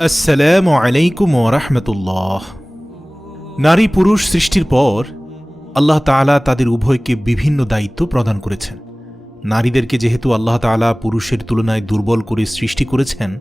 আসসালামু আলাইকুম রাহমাতুল্লাহ। নারী পুরুষ সৃষ্টির পর আল্লাহ তাআলা তাদের উভয়কে বিভিন্ন দায়িত্ব প্রদান করেছেন। নারীদেরকে যেহেতু আল্লাহ তাআলা পুরুষের তুলনায় দুর্বল করে সৃষ্টি করেছেন,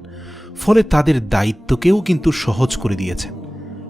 ফলে তাদের দায়িত্বকেও কিন্তু সহজ করে দিয়েছেন।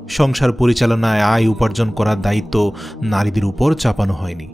সংসার পরিচালনায় আয় উপার্জন করার দায়িত্ব নারীদের উপর চাপানো হয়নি।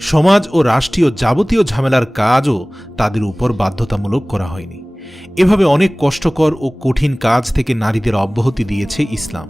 সমাজ ও রাষ্ট্রীয় যাবতীয় ঝামেলার কাজও তাদের উপর বাধ্যতামূলক করা হয়নি। এভাবে অনেক কষ্টকর ও কঠিন কাজ থেকে নারীদের অব্যাহতি দিয়েছে ইসলাম।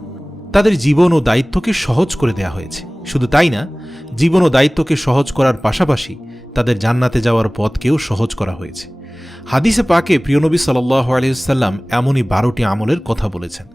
তাদের জীবন ও দায়িত্বকে সহজ করে দেয়া হয়েছে। শুধু তাই না, জীবন ও দায়িত্বকে সহজ করার পাশাপাশি তাদের জান্নাতে যাওয়ার পথকেও সহজ করা হয়েছে। হাদিসে পাকে প্রিয়নবী সাল্লাহ আলহিসাল্লাম এমনই বারোটি আমলের কথা বলেছেন,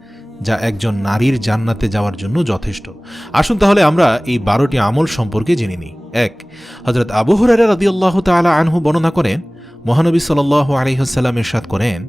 যা একজন নারীর জান্নাতে যাওয়ার জন্য যথেষ্ট। আসুন তাহলে আমরা এই বারোটি আমল সম্পর্কে জেনে নিই। এক। হজরত আবু হুরারা রাদিয়াল্লাহু তাআলা আনহু বর্ণনা করেন, মহানবী সাল্লাল্লাহু আলাইহি ওয়াসাল্লাম ইরশাদ করেন,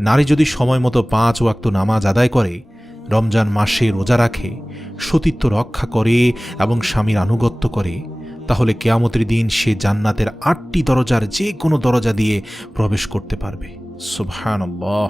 নারী যদি সময় মতো পাঁচ ওয়াক্ত নামাজ আদায় করে, রমজান মাসে রোজা রাখে, সতীত্ব রক্ষা করে এবং স্বামীর আনুগত্য করে, তাহলে কেয়ামতের দিন সে জান্নাতের আটটি দরজার যে কোনো দরজা দিয়ে প্রবেশ করতে পারবে। সুবহানাল্লাহ।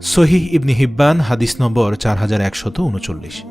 সহিহ ইবনি হিব্বান, হাদিস নম্বর চার হাজার একশত উনচল্লিশ।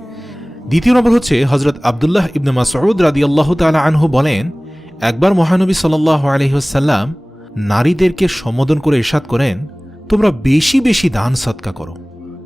দ্বিতীয় নম্বর হচ্ছে হজরত আবদুল্লাহ ইবনে মাসউদ রাদিয়াল্লাহ তাআলা আনহু বলেন, একবার মহানবী সাল্লাল্লাহু আলাইহি ওয়াসাল্লাম নারীদেরকে সম্বোধন করে ইরশাদ করেন, তোমরা বেশি বেশি দান সৎকা করো।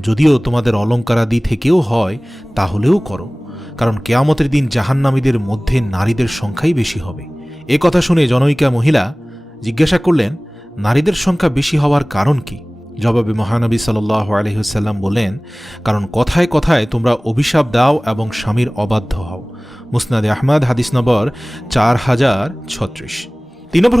যদিও তোমাদের অলঙ্কারাদি থেকেও হয়, তাহলেও করো। কারণ কেয়ামতের দিন জাহান্নামীদের মধ্যে নারীদের সংখ্যাই বেশি হবে। এ কথা শুনে জনৈকা মহিলা জিজ্ঞাসা করলেন, নারীদের সংখ্যা বেশি হওয়ার কারণ কি? জবাবে মহানবী সাল্লাহ আলহিহসাল্লাম বলেন কারণ কথায় কথায় তোমরা অভিশাপ দাও এবং স্বামীর অবাধ্য হও। মুসনাদে আহমদ, হাদিস নম্বর চার হাজার ছত্রিশ। তিন নম্বর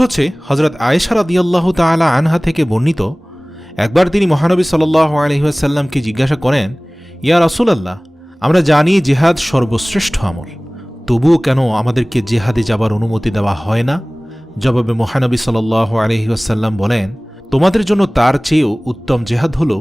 হচ্ছে হজরত আয়েশা রাদিয়াল্লাহ তাআলা আনহা থেকে বর্ণিত, একবার তিনি মহানবী সাল্লাহ আলহিহাসাল্লামকে জিজ্ঞাসা করেন, ইয়া রাসূলাল্লাহ, আমরা জানি জেহাদ সর্বশ্রেষ্ঠ আমল, তবুও কেন আমাদেরকে জেহাদে যাবার অনুমতি দেওয়া হয় না? জবাবে মহানবী সাল্লাহ আলহিহাসাল্লাম বলেন তোমাদের জন্য তার চেয়েও উত্তম জেহাদ হল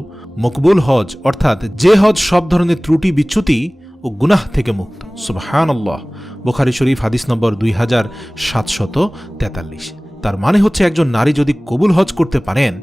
মকবুল হজ, অর্থাৎ যে হজ সব ধরনের ত্রুটি, বিচ্যুতি ও গুনাহ থেকে মুক্ত। সুবহান আল্লাহ বোখারি শরীফ, হাদিস নম্বর দুই হাজার সাতশত তেতাল্লিশ। তার মানে হচ্ছে একজন নারী যদি কবুল হজ করতে পারেন,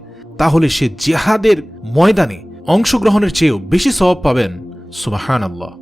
তাহলে সে জেহাদের ময়দানে অংশগ্রহণের চেয়েও বেশি সওয়াব পাবেন। সুবাহান আল্লাহ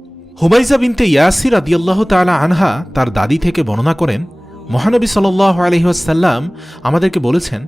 হুমাইজা বিনতে ইয়াসির আদিয়াল্লাহ তালা আনহা তার দাদি থেকে বর্ণনা করেন, মহানবী সাল্লাহ আলহিহাসাল্লাম আমাদেরকে বলেছেন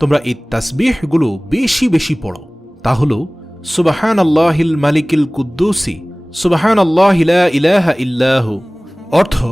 তোমরা এই তাসবিহগুলো বেশি বেশি পড়ো। তা হল সুবাহান আল্লাহিল মালিকিল কুদ্দুসি সুবাহান আল্লাহ ইলাহা ইল্লাহু। অর্থ,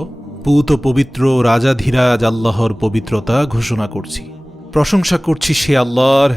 পুত পবিত্র রাজাধীরাজ আল্লাহর পবিত্রতা ঘোষণা করছি। প্রশংসা করছি সে আল্লাহর,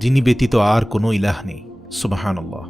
যিনি ব্যতীত আর কোনো ইলাহ নেই। সুবাহান আল্লাহ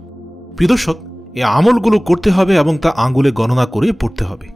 প্রিয়দর্শক এ আমলগুলো করতে হবে এবং তা আঙ্গুলে গণনা করে পড়তে হবে।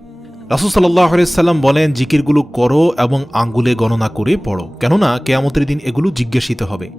রাসুসাল্লাহ সাল্লাম বলেন, জিকিরগুলো করো এবং আঙ্গুলে গণনা করে পড়ো। কেননা কেয়ামতের দিন এগুলো জিজ্ঞাসিত হবে।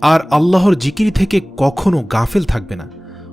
আর আল্লাহর জিকির থেকে কখনো গাফেল থাকবে না।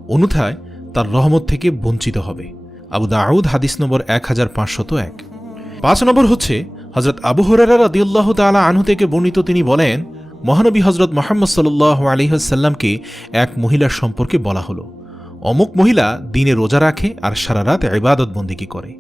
অন্যথায় তার রহমত থেকে বঞ্চিত হবে। আবু দাউদ, হাদিস নম্বর এক হাজার পাঁচশত এক। পাঁচ নম্বর হচ্ছে হজরত আবু হরারা রাদিউল্লাহ তালা আনহু থেকে বর্ণিত তিনি বলেন, মহানবী হজরত মোহাম্মদ সাল্লাহ আলিহাসাল্লামকে এক মহিলার সম্পর্কে বলা হলো। অমুক মহিলা দিনে রোজা রাখে আর সারা রাত ইবাদত বন্দিকি করে।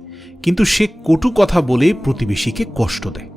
কিন্তু সে কটু কথা বলে প্রতিবেশীকে কষ্ট দেয়।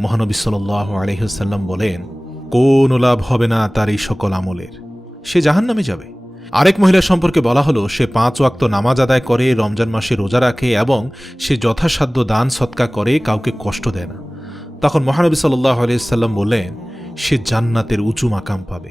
মহানবী সাল্লাহ আলহিহাল্লাম বলেন, কোন লাভ হবে না তার এই সকল আমলের? সে জাহান নামে যাবে। আরেক মহিলা সম্পর্কে বলা হলো, সে পাঁচ ওয়াক্ত নামাজ আদায় করে, রমজান মাসে রোজা রাখে এবং সে যথাসাধ্য দান, সৎকা করে, কাউকে কষ্ট দেয় না। তখন মহানবী সাল্লাহ আলিয়াল্লাম বললেন, সে জান্নাতের উঁচু মাকাম পাবে।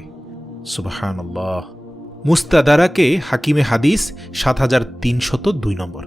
সুবাহান আল্লাহ মুস্তাদারাকে হাকিমে হাদিস, সাত হাজার তিনশত দুই নম্বর।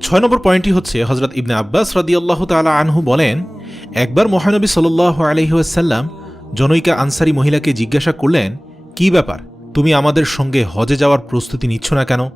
ছয় নম্বর পয়েন্টটি হচ্ছে হজরত ইবনে আব্বাস রদিয়াল্লাহ তালা আনহু বলেন, একবার মহানবী সাল্লাহ আলহিহাসাল্লাম জনৈকা আনসারি মহিলাকে জিজ্ঞাসা করলেন, কি ব্যাপার? তুমি আমাদের সঙ্গে হজে যাওয়ার প্রস্তুতি নিচ্ছ না কেন?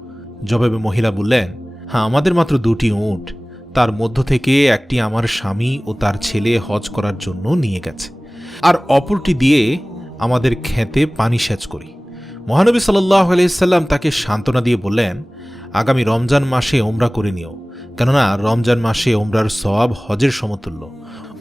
জবাবে মহিলা বললেন হ্যাঁ আমাদের মাত্র দুটি উঁট। তার মধ্য থেকে একটি আমার স্বামী ও তার ছেলে হজ করার জন্য নিয়ে গেছে। আর অপরটি দিয়ে আমাদের খেতে পানি সেচ করি। মহানবী সাল্লাহ আলাইসাল্লাম তাকে সান্ত্বনা দিয়ে বললেন, আগামী রমজান মাসে ওমরা করে নিও। কেননা রমজান মাসে ওমরার সওয়াব হজের সমতুল্য।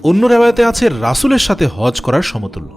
অন্য রেবায়তে আছে রাসুলের সাথে হজ করার সমতুল্য।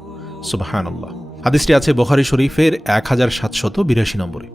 সুবাহান্লাহ হাদিসটি আছে বখারি শরীফের এক হাজার সাতশত বিরাশি নম্বরে।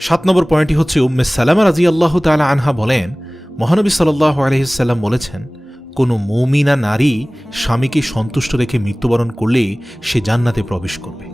সাত নম্বর পয়েন্টটি হচ্ছে, উম্মে সালামা রাজি আল্লাহ তালা আনহা বলেন, মহানবী সাল্লাহ আলহিসাল্লাম বলেছেন, কোনো মৌমিনা নারী স্বামীকে সন্তুষ্ট রেখে মৃত্যুবরণ করলে সে জান্নাতে প্রবেশ করবে।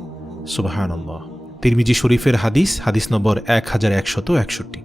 সুবাহান আল্লাহ তিরমিজি শরীফের হাদিস হাদিস নম্বর এক হাজার একশত একষট্টি।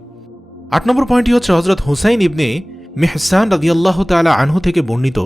আট নম্বর পয়েন্টটি হচ্ছে হজরত হুসাইন ইবনে মেহসান রাদিয়াল্লাহ তালা আনহু থেকে বর্ণিত,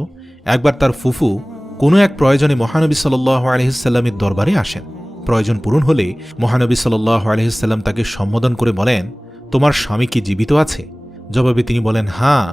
একবার তার ফুফু কোনো এক প্রয়োজনে মহানবী সাল্লাহ আলহিসাল্লামের দরবারে আসেন। প্রয়োজন পূরণ হলে মহানবী সাল্লাহ আলহিসাল্লাম তাকে সম্বোধন করে বলেন, তোমার স্বামী কি জীবিত আছে? জবাবে তিনি বলেন হ্যাঁ।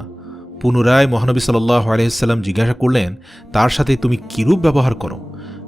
পুনরায় মহানবী সাল্লাহ আলহিসাল্লাম জিজ্ঞাসা করলেন, তার সাথে তুমি কিরূপ ব্যবহার করো?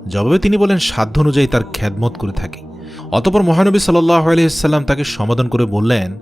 জবাবে তিনি বলেন, সাধ্য অনুযায়ী তার খ্যাদমত করে থাকি। অতপর মহানবী সাল্লাহ আলহিসাল্লাম তাকে সমাধান করে বললেন,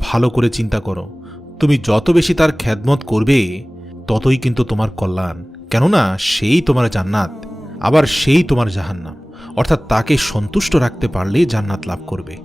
ভালো করে চিন্তা করো। তুমি যত বেশি তার খ্যাদমত করবে, ততই কিন্তু তোমার কল্যাণ। কেননা সেই তোমার জান্নাত, আবার সেই তোমার জাহান্নাম। অর্থাৎ তাকে সন্তুষ্ট রাখতে পারলে জান্নাত লাভ করবে।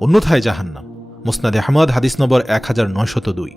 অন্যথায় জাহান্নাম। মুসনাদ আহমদ, হাদিস নম্বর এক হাজার নয়শত দুই।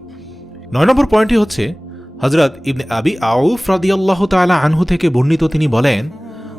নয় নম্বর পয়েন্টটি হচ্ছে হজরত ইবনে আবি আউফ রাদিয়াল্লাহ তালা আনহু থেকে বর্ণিত তিনি বলেন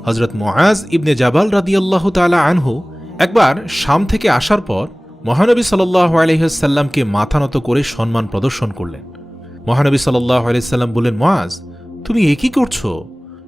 হজরত মোয়াজ ইবনে জাবাল রাদিয়াল্লাহ তালা আনহু একবার শাম থেকে আসার পর মহানবী সাল্লাহ আলহিহাল্লামকে মাথা নত করে সম্মান প্রদর্শন করলেন। মহানবী সাল্লাহ আলাইসাল্লাম বললেন মোয়াজ তুমি এ কি করছ?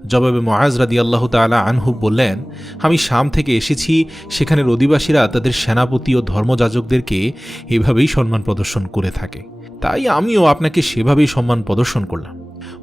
জবাবে মহাজ রাদি আল্লাহ তালা আনহু বললেন, আমি শাম থেকে এসেছি, সেখানের অধিবাসীরা তাদের সেনাপতি ও ধর্মযাজকদেরকে এভাবেই সম্মান প্রদর্শন করে থাকে। তাই আমিও আপনাকে সেভাবেই সম্মান প্রদর্শন করলাম।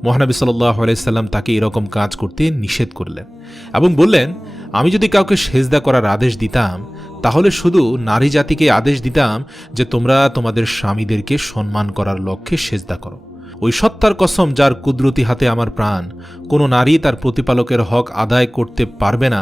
মহানবী সাল্লাহ আলাইসাল্লাম তাকে এরকম কাজ করতে নিষেধ করলেন এবং বললেন আমি যদি কাউকে সেজদা করার আদেশ দিতাম, তাহলে শুধু নারী জাতিকে আদেশ দিতাম যে তোমরা তোমাদের স্বামীদেরকে সম্মান করার লক্ষ্যে সেজদা করো। ওই সত্তার কসম যার কুদরতি হাতে আমার প্রাণ, কোনো নারী তার প্রতিপালকের হক আদায় করতে পারবে না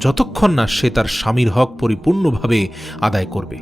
যতক্ষণ না সে তার স্বামীর হক পরিপূর্ণভাবে আদায় করবে।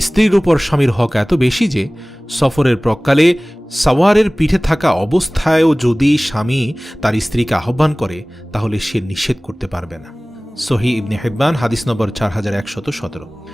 স্ত্রীর উপর স্বামীর হক এত বেশি যে সফরের প্রকালে সাওয়ারের পিঠে থাকা অবস্থায়ও যদি স্বামী তার স্ত্রীকে আহ্বান করে, তাহলে সে নিষেধ করতে পারবে না। সহি ইবনে হেব্বান, হাদিস নম্বর চার হাজার একশত সতেরো।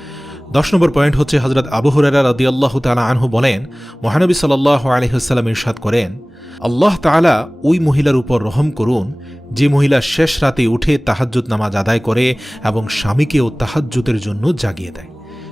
দশ নম্বর পয়েন্ট হচ্ছে হজরত আবু রদি আল্লাহ তালা আনহু বলেন, মহানবী সাল্লাহ আলহিহাল্লাম ইরশাদ করেন, আল্লাহ তালা ওই মহিলার উপর রহম করুন, যে মহিলা শেষ রাতে উঠে তাহাজ্জুদ নামাজ আদায় করে এবং স্বামীকেও তাহাজ্জুদের জন্য জাগিয়ে দেয়।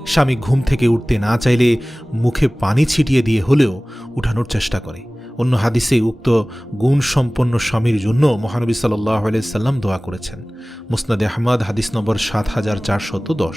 স্বামী ঘুম থেকে উঠতে না চাইলে মুখে পানি ছিটিয়ে দিয়ে হলেও উঠানোর চেষ্টা করে। অন্য হাদিসে উক্ত গুণ সম্পন্ন স্বামীর জন্য মহানবী সাল্লাহ আলাইসাল্লাম দোয়া করেছেন। মুসনাদ আহমদ, হাদিস নম্বর সাত হাজার চারশত দশ।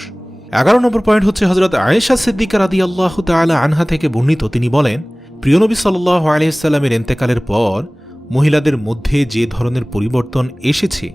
এগারো নম্বর পয়েন্ট হচ্ছে হজরত আয়েশা সিদ্দিকা রাদি আল্লাহ তালা আনহা থেকে বর্ণিত। তিনি বলেন প্রিয়নবী সাল্লাহ আলিয়াল্লামের এন্তেকালের পর মহিলাদের মধ্যে যে ধরনের পরিবর্তন এসেছে,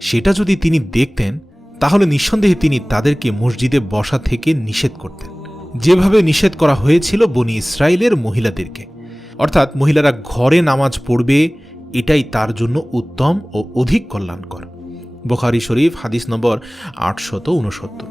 সেটা যদি তিনি দেখতেন, তাহলে নিঃসন্দেহে তিনি তাদেরকে মসজিদে বসা থেকে নিষেধ করতেন। যেভাবে নিষেধ করা হয়েছিল বনি ইসরায়েলের মহিলাদেরকে। অর্থাৎ মহিলারা ঘরে নামাজ পড়বে, এটাই তার জন্য উত্তম ও অধিক কল্যাণকর। বোখারি শরীফ, হাদিস নম্বর আটশত উনসত্তর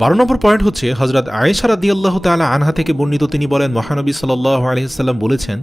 বারো নম্বর পয়েন্ট হচ্ছে হজরত আয়েশা রাদি আল্লাহ তালা আনহা থেকে বর্ণিত তিনি বলেন, মহানবী সাল্লাহ আলহিসাল্লাম বলেছেন,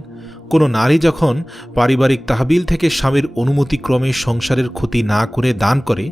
কোনো নারী যখন পারিবারিক তাহবিল থেকে স্বামীর অনুমতিক্রমে সংসারের ক্ষতি না করে দান করে,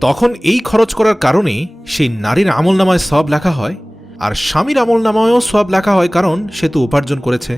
তখন এই খরচ করার কারণে সেই নারীর আমল নামায় সব লেখা হয়, আর স্বামীর আমল নামায়ও সব লেখা হয় কারণ সে তো উপার্জন করেছে।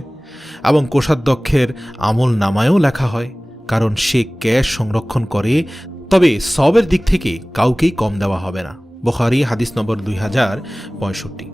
এবং কোষাধ্যক্ষের আমল নামায়ও লেখা হয়, কারণ সে ক্যাশ সংরক্ষণ করে, তবে সবের দিক থেকে কাউকেই কম দেওয়া হবে না। বখারি, হাদিস নম্বর দুই হাজার পঁয়ষট্টি।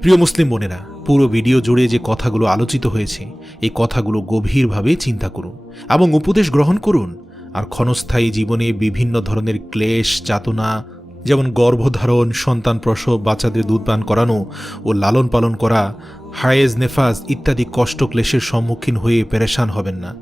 প্রিয় মুসলিম বোনেরা, পুরো ভিডিও জুড়ে যে কথাগুলো আলোচিত হয়েছে, এই কথাগুলো গভীরভাবে চিন্তা করুন এবং উপদেশ গ্রহণ করুন। আর ক্ষণস্থায়ী জীবনে বিভিন্ন ধরনের ক্লেশ যাতনা যেমন গর্ভধারণ সন্তান প্রসব বাচ্চাদের দুধ পান করানো ও লালন পালন করা, হায়েজ, নেফাজ ইত্যাদি কষ্ট ক্লেশের সম্মুখীন হয়ে পেরেশান হবেন না।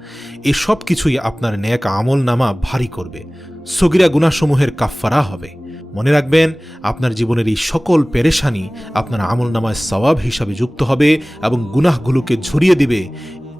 এসব কিছুই আপনার ন্যাক আমল নামা ভারী করবে। সগিরা গুণাসমূহের কাফফারা হবে। মনে রাখবেন, আপনার জীবনের এই সকল পেরেশানি আপনার আমল নামায় সওয়াব হিসাবে যুক্ত হবে এবং গুনাহগুলোকে ঝরিয়ে দিবে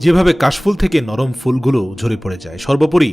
যেভাবে কাশফুল থেকে নরম ফুলগুলো ঝরে পড়ে যায়, সর্বোপরি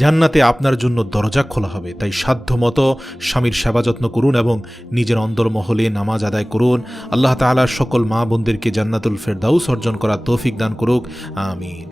জান্নাতে আপনার জন্য দরজা খোলা হবে। তাই সাধ্য মতো স্বামীর সেবা যত্ন করুন এবং নিজের অন্দরমহলে নামাজ আদায় করুন। আল্লাহ তালার সকল মা বোনদেরকে জান্নাতুল ফেরদাউস অর্জন করা তৌফিক দান করুক। আমিন।